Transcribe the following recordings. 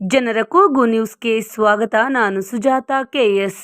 ಜನರ ಕೂಗು ನ್ಯೂಸ್ಗೆ ಸ್ವಾಗತ. ನಾನು ಸುಜಾತ ಕೆಎಸ್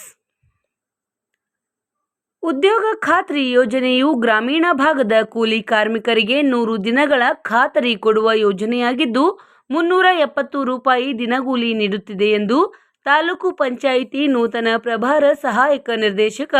ಉದ್ಯೋಗ ಖಾತ್ರಿ ಯೋಜನೆಯು ಗ್ರಾಮೀಣ ಭಾಗದ ಕೂಲಿ ಕಾರ್ಮಿಕರಿಗೆ ನೂರು ದಿನಗಳ ಖಾತರಿ ಕೊಡುವ ಯೋಜನೆಯಾಗಿದ್ದು, ಮುನ್ನೂರ ಎಪ್ಪತ್ತು ರೂಪಾಯಿ ದಿನಗೂಲಿ ನೀಡುತ್ತಿದೆ ಎಂದು ತಾಲೂಕು ಪಂಚಾಯಿತಿ ನೂತನ ಪ್ರಭಾರ ಸಹಾಯಕ ನಿರ್ದೇಶಕ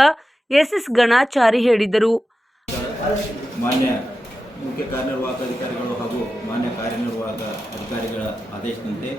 ಎಸ್ಎಸ್ ಗಣಾಚಾರಿ ಹೇಳಿದರು. ಮಾನ್ಯ ಮುಖ್ಯ ಕಾರ್ಯನಿರ್ವಾಹಕ ಅಧಿಕಾರಿಗಳು ಹಾಗೂ ಮಾನ್ಯ ಕಾರ್ಯನಿರ್ವಾಹಕ ಅಧಿಕಾರಿಗಳ ಆದೇಶದಂತೆ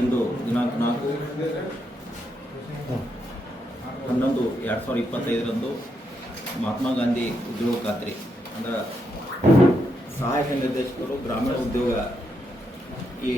ಇಂದು ದಿನಾಂಕ ನಾಲ್ಕು. ಹನ್ನೊಂದು ಎರಡು ಸಾವಿರದ ಇಪ್ಪತ್ತೈದರಂದು ಮಹಾತ್ಮ ಗಾಂಧಿ ಉದ್ಯೋಗ ಖಾತ್ರಿ. ಅಂದ್ರೆ ಸಹಾಯಕ ನಿರ್ದೇಶಕರು, ಗ್ರಾಮೀಣ ಉದ್ಯೋಗ ಈ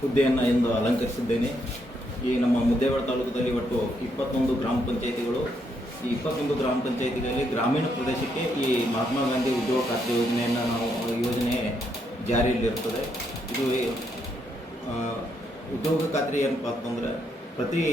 ಹುದ್ದೆಯನ್ನು ಇಂದು ಅಲಂಕರಿಸಿದ್ದೇನೆ. ಈ ನಮ್ಮ ಮುದ್ದೇವಾಡ ತಾಲೂಕದಲ್ಲಿ ಒಟ್ಟು ಇಪ್ಪತ್ತೊಂದು ಗ್ರಾಮ ಪಂಚಾಯಿತಿಗಳು. ಈ ಇಪ್ಪತ್ತೊಂದು ಗ್ರಾಮ ಪಂಚಾಯಿತಿಗಳಲ್ಲಿ ಗ್ರಾಮೀಣ ಪ್ರದೇಶಕ್ಕೆ ಈ ಮಹಾತ್ಮ ಗಾಂಧಿ ಉದ್ಯೋಗ ಖಾತ್ರಿ ಯೋಜನೆಯನ್ನು ನಾವು, ಯೋಜನೆ ಜಾರಿಯಲ್ಲಿರುತ್ತದೆ ಇದು ಉದ್ಯೋಗ ಖಾತ್ರಿ ಏನಪ್ಪ ಅಂತಂದ್ರೆ ಪ್ರತಿ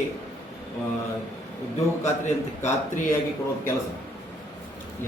ಉದ್ಯೋಗ ಖಾತ್ರಿ ಅಂತ ಖಾತ್ರಿಯಾಗಿ ಕೊಡೋದು ಕೆಲಸ.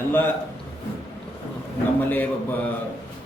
ಎಲ್ಲ ನಮ್ಮಲ್ಲಿ ಒಬ್ಬ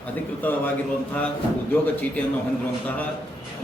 ಅಧಿಕೃತವಾಗಿರುವಂತಹ ಉದ್ಯೋಗ ಚೀಟಿಯನ್ನು ಹೊಂದಿರುವಂತಹ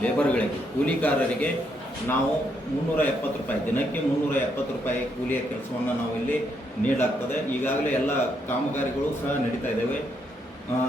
ಲೇಬರ್ಗಳಿಗೆ, ಕೂಲಿಕಾರರಿಗೆ ನಾವು ಮುನ್ನೂರ ಎಪ್ಪತ್ತು ರೂಪಾಯಿ, ದಿನಕ್ಕೆ ಮುನ್ನೂರ ಎಪ್ಪತ್ತು ರೂಪಾಯಿ ಕೂಲಿಯ ಕೆಲಸವನ್ನು ನಾವು ಇಲ್ಲಿ ನೀಡಲಾಗ್ತದೆ ಈಗಾಗಲೇ ಎಲ್ಲ ಕಾಮಗಾರಿಗಳು ಸಹ ನಡೀತಾ ಇದ್ದಾವೆ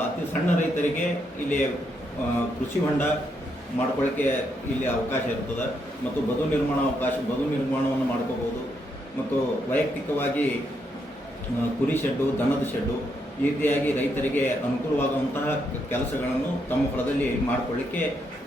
ಅತಿ ಸಣ್ಣ ರೈತರಿಗೆ ಇಲ್ಲಿ ಕೃಷಿ ಹೊಂಡ ಮಾಡ್ಕೊಳ್ಳಿಕ್ಕೆ ಇಲ್ಲಿ ಅವಕಾಶ ಇರ್ತದೆ. ಮತ್ತು ಬದು ನಿರ್ಮಾಣ ಅವಕಾಶ, ಬದು ನಿರ್ಮಾಣವನ್ನು ಮಾಡ್ಕೋಬಹುದು. ಮತ್ತು ವೈಯಕ್ತಿಕವಾಗಿ ಕುರಿ ಶೆಡ್ಡು, ದನದ ಶೆಡ್ಡು ಈ ರೀತಿಯಾಗಿ ರೈತರಿಗೆ ಅನುಕೂಲವಾಗುವಂತಹ ಕೆಲಸಗಳನ್ನು ತಮ್ಮ ಹೊಲದಲ್ಲಿ ಮಾಡಿಕೊಳ್ಳಿಕ್ಕೆ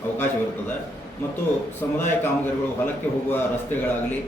ಅವಕಾಶವಿರ್ತದೆ. ಮತ್ತು ಸಮುದಾಯ ಕಾಮಗಾರಿಗಳು ಹೊಲಕ್ಕೆ ಹೋಗುವ ರಸ್ತೆಗಳಾಗಲಿ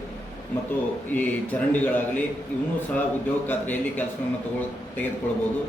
ಮತ್ತು ಈ ಚರಂಡಿಗಳಾಗಲಿ ಇವನ್ನೂ ಸಹ ಉದ್ಯೋಗ ಖಾತ್ರಿಯಲ್ಲಿ ಕೆಲಸವನ್ನು ತಗೊಳ್ ತೆಗೆದುಕೊಳ್ಬೋದು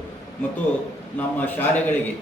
ಮತ್ತು ನಮ್ಮ ಶಾಲೆಗಳಿಗೆ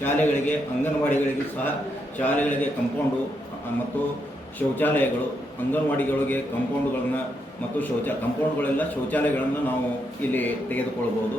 ಶಾಲೆಗಳಿಗೆ, ಅಂಗನವಾಡಿಗಳಿಗೆ ಸಹ ಶಾಲೆಗಳಿಗೆ ಕಂಪೌಂಡು ಮತ್ತು ಶೌಚಾಲಯಗಳು, ಅಂಗನವಾಡಿಗಳಿಗೆ ಕಂಪೌಂಡ್ಗಳನ್ನು ಮತ್ತು ಶೌಚ ಕಂಪೌಂಡ್ಗಳೆಲ್ಲ ಶೌಚಾಲಯಗಳನ್ನು ನಾವು ಇಲ್ಲಿ ತೆಗೆದುಕೊಳ್ಬೋದು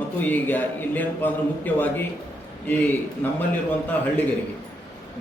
ಮತ್ತು ಈಗ ಇಲ್ಲೇನಪ್ಪ ಅಂದ್ರೆ ಮುಖ್ಯವಾಗಿ ಈ ನಮ್ಮಲ್ಲಿರುವಂಥ ಹಳ್ಳಿಗರಿಗೆ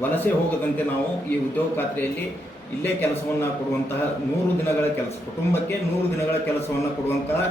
ವಲಸೆ ಹೋಗದಂತೆ ನಾವು ಈ ಉದ್ಯೋಗ ಖಾತ್ರಿಯಲ್ಲಿ ಇಲ್ಲೇ ಕೆಲಸವನ್ನು ಕೊಡುವಂತಹ ನೂರು ದಿನಗಳ ಕೆಲಸ, ಕುಟುಂಬಕ್ಕೆ ನೂರು ದಿನಗಳ ಕೆಲಸವನ್ನು ಕೊಡುವಂತಹ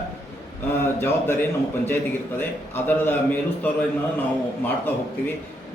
ಜವಾಬ್ದಾರಿ ನಮ್ಮ ಪಂಚಾಯತಿಗೆ ಇರ್ತದೆ. ಅದರ ಮೇಲುಸ್ತರವನ್ನು ನಾವು ಮಾಡ್ತಾ ಹೋಗ್ತೀವಿ.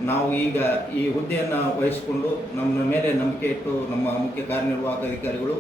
ನಾವು ಈಗ ಈ ಹುದ್ದೆಯನ್ನು ವಹಿಸಿಕೊಂಡು ನಮ್ಮ ಮೇಲೆ ನಂಬಿಕೆ ಇಟ್ಟು ನಮ್ಮ ಮುಖ್ಯ ಕಾರ್ಯನಿರ್ವಾಹಕ ಅಧಿಕಾರಿಗಳು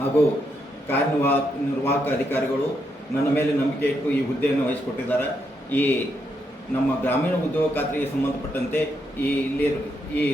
ಹಾಗೂ ಕಾರ್ಯನಿರ್ವಾಹಕ, ನಿರ್ವಾಹಕ ಅಧಿಕಾರಿಗಳು ನನ್ನ ಮೇಲೆ ನಂಬಿಕೆ ಇಟ್ಟು ಈ ಹುದ್ದೆಯನ್ನು ವಹಿಸಿಕೊಟ್ಟಿದ್ದಾರೆ. ಈ ನಮ್ಮ ಗ್ರಾಮೀಣ ಉದ್ಯೋಗ ಖಾತ್ರಿಗೆ ಸಂಬಂಧಪಟ್ಟಂತೆ ಈ ಇಲ್ಲಿ ಈ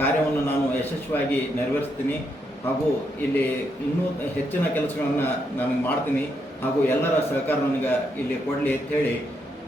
ಕಾರ್ಯವನ್ನು ನಾನು ಯಶಸ್ವಿಯಾಗಿ ನೆರವೇರಿಸ್ತೀನಿ. ಹಾಗೂ ಇಲ್ಲಿ ಇನ್ನೂ ಹೆಚ್ಚಿನ ಕೆಲಸಗಳನ್ನು ನಾನು ಮಾಡ್ತೀನಿ. ಹಾಗೂ ಎಲ್ಲರ ಸಹಕಾರ ನನಗೆ ಇಲ್ಲಿ ಕೊಡಲಿ ಅಂತ ಹೇಳಿ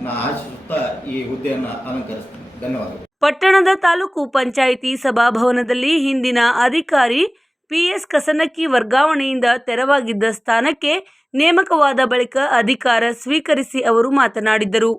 ನಾ ಆಶಿಸುತ್ತಾ ಈ ಹುದ್ದೆಯನ್ನು ಅಲಂಕರಿಸ್ತೇನೆ. ಧನ್ಯವಾದಗಳು. ಪಟ್ಟಣದ ತಾಲೂಕು ಪಂಚಾಯಿತಿ ಸಭಾಭವನದಲ್ಲಿ ಹಿಂದಿನ ಅಧಿಕಾರಿ ಪಿಎಸ್ ಕಸನಕ್ಕಿ ವರ್ಗಾವಣೆಯಿಂದ ತೆರವಾಗಿದ್ದ ಸ್ಥಾನಕ್ಕೆ ನೇಮಕವಾದ ಬಳಿಕ ಅಧಿಕಾರ ಸ್ವೀಕರಿಸಿ ಅವರು ಮಾತನಾಡಿದರು.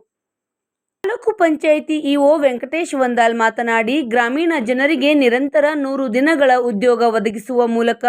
ತಾಲೂಕು ಪಂಚಾಯಿತಿ ಇಒ ವೆಂಕಟೇಶ್ ವಂದಾಲ್ ಮಾತನಾಡಿ, ಗ್ರಾಮೀಣ ಜನರಿಗೆ ನಿರಂತರ ನೂರು ದಿನಗಳ ಉದ್ಯೋಗ ಒದಗಿಸುವ ಮೂಲಕ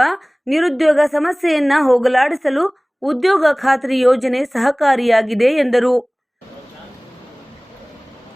ನಿರುದ್ಯೋಗ ಸಮಸ್ಯೆಯನ್ನು ಹೋಗಲಾಡಿಸಲು ಉದ್ಯೋಗ ಖಾತ್ರಿ ಯೋಜನೆ ಸಹಕಾರಿಯಾಗಿದೆ ಎಂದರು.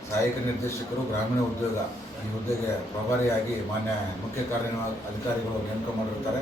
ಸಹಾಯಕ ನಿರ್ದೇಶಕರು ಗ್ರಾಮೀಣ ಉದ್ಯೋಗ, ಈ ಹುದ್ದೆಗೆ ಪ್ರಭಾರಿಯಾಗಿ ಮಾನ್ಯ ಮುಖ್ಯ ಕಾರ್ಯನಿರ್ವಾಹಕ ಅಧಿಕಾರಿಗಳು ನೇಮಕ ಮಾಡಿರ್ತಾರೆ.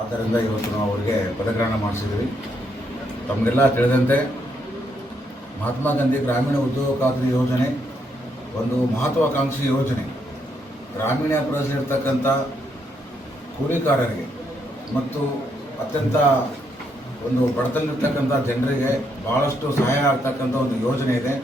ಆದ್ದರಿಂದ ಇವತ್ತು ನಾವು ಅವರಿಗೆ ಪದಗ್ರಹಣ ಮಾಡಿಸಿದ್ವಿ ತಮಗೆಲ್ಲ ತಿಳಿದಂತೆ ಮಹಾತ್ಮ ಗಾಂಧಿ ಗ್ರಾಮೀಣ ಉದ್ಯೋಗ ಖಾತ್ರಿ ಯೋಜನೆ ಒಂದು ಮಹತ್ವಾಕಾಂಕ್ಷಿ ಯೋಜನೆ. ಗ್ರಾಮೀಣ ಪ್ರದೇಶದಲ್ಲಿರ್ತಕ್ಕಂಥ ಕೂಲಿಕಾರರಿಗೆ ಮತ್ತು ಅತ್ಯಂತ ಒಂದು ಬಡತನಲ್ಲಿರ್ತಕ್ಕಂಥ ಜನರಿಗೆ ಭಾಳಷ್ಟು ಸಹಾಯ ಆಗ್ತಕ್ಕಂಥ ಒಂದು ಯೋಜನೆ ಇದೆ.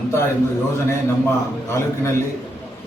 ಅಂತ ಒಂದು ಯೋಜನೆ ನಮ್ಮ ತಾಲೂಕಿನಲ್ಲಿ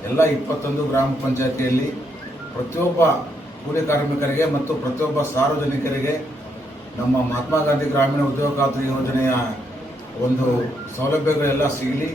ಎಲ್ಲ ಇಪ್ಪತ್ತೊಂದು ಗ್ರಾಮ ಪಂಚಾಯತಿಯಲ್ಲಿ ಪ್ರತಿಯೊಬ್ಬ ಕೂಲಿ ಕಾರ್ಮಿಕರಿಗೆ ಮತ್ತು ಪ್ರತಿಯೊಬ್ಬ ಸಾರ್ವಜನಿಕರಿಗೆ ನಮ್ಮ ಮಹಾತ್ಮ ಗಾಂಧಿ ಗ್ರಾಮೀಣ ಉದ್ಯೋಗ ಖಾತ್ರಿ ಯೋಜನೆಯ ಒಂದು ಸೌಲಭ್ಯಗಳೆಲ್ಲ ಸಿಗಲಿ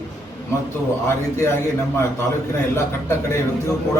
ಮತ್ತು ಆ ರೀತಿಯಾಗಿ ನಮ್ಮ ತಾಲೂಕಿನ ಎಲ್ಲ ಕಟ್ಟ ಕಡೆ ವ್ಯಕ್ತಿಗೂ ಕೂಡ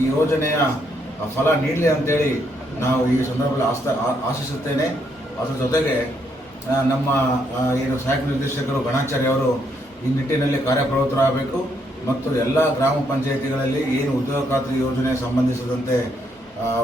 ಈ ಯೋಜನೆಯ ಫಲ ನೀಡಲಿ ಅಂತೇಳಿ ನಾವು ಈ ಸಂದರ್ಭದಲ್ಲಿ ಆಸ್ತ ಆಶಿಸುತ್ತೇನೆ. ಅದರ ಜೊತೆಗೆ ನಮ್ಮ ಏನು ಸಹಾಯಕ ನಿರ್ದೇಶಕರು ಗಣಾಚಾರ್ಯ ಅವರು ಈ ನಿಟ್ಟಿನಲ್ಲಿ ಕಾರ್ಯಪ್ರವೃತ್ತರಾಗಬೇಕು ಮತ್ತು ಎಲ್ಲ ಗ್ರಾಮ ಪಂಚಾಯಿತಿಗಳಲ್ಲಿ ಏನು ಉದ್ಯೋಗ ಖಾತ್ರಿ ಯೋಜನೆ ಸಂಬಂಧಿಸಿದಂತೆ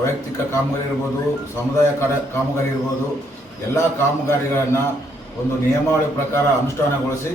ವೈಯಕ್ತಿಕ ಕಾಮಗಾರಿ ಇರ್ಬೋದು ಸಮುದಾಯ ಕಾರ್ಯ ಕಾಮಗಾರಿ ಇರ್ಬೋದು ಎಲ್ಲ ಕಾಮಗಾರಿಗಳನ್ನು ಒಂದು ನಿಯಮಾವಳಿ ಪ್ರಕಾರ ಅನುಷ್ಠಾನಗೊಳಿಸಿ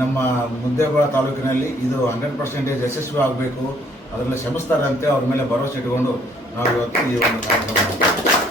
ನಮ್ಮ ಮುದ್ದೇಬಾಳ ತಾಲೂಕಿನಲ್ಲಿ ಇದು ಹಂಡ್ರೆಡ್ ಪರ್ಸೆಂಟೇಜ್ ಯಶಸ್ವಿ ಆಗಬೇಕು, ಅದರಲ್ಲಿ ಶ್ರಮಿಸ್ತಾರಂತೆ, ಅವ್ರ ಮೇಲೆ ಭರವಸೆ ಇಟ್ಟುಕೊಂಡು ನಾವು ಇವತ್ತು ಈ ಒಂದು ಕಾರ್ಯಕ್ರಮ.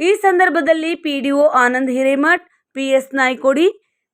ಈ ಸಂದರ್ಭದಲ್ಲಿ ಪಿಡಿಒ ಆನಂದ್ ಹಿರೇಮಠ್, ಪಿಎಸ್ ನಾಯ್ಕೋಡಿ,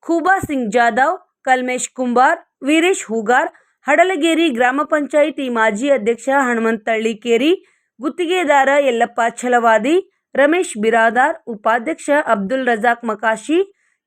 ಖೂಬಾ ಸಿಂಗ್ ಜಾಧವ್, ಕಲ್ಮೇಶ್ ಕುಂಬಾರ್, ವೀರೇಶ್ ಹೂಗಾರ್, ಹಡಲಗೇರಿ ಗ್ರಾಮ ಪಂಚಾಯಿತಿ ಮಾಜಿ ಅಧ್ಯಕ್ಷ ಹನುಮಂತಳ್ಳಿ ಕೇರಿ, ಗುತ್ತಿಗೆದಾರ ಯಲ್ಲಪ್ಪ ಛಲವಾದಿ, ರಮೇಶ್ ಬಿರಾದಾರ್, ಉಪಾಧ್ಯಕ್ಷ ಅಬ್ದುಲ್ ರಜಾಕ್ ಮಕಾಶಿ,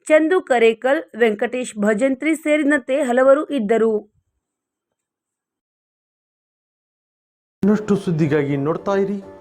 ಚಂದು ಕರೇಕಲ್, ವೆಂಕಟೇಶ್ ಭಜಂತ್ರಿ ಸೇರಿದಂತೆ ಹಲವರು ಇದ್ದರು. ಇನ್ನಷ್ಟು ಸುದ್ದಿಗಾಗಿ ನೋಡ್ತಾ ಇರಿ.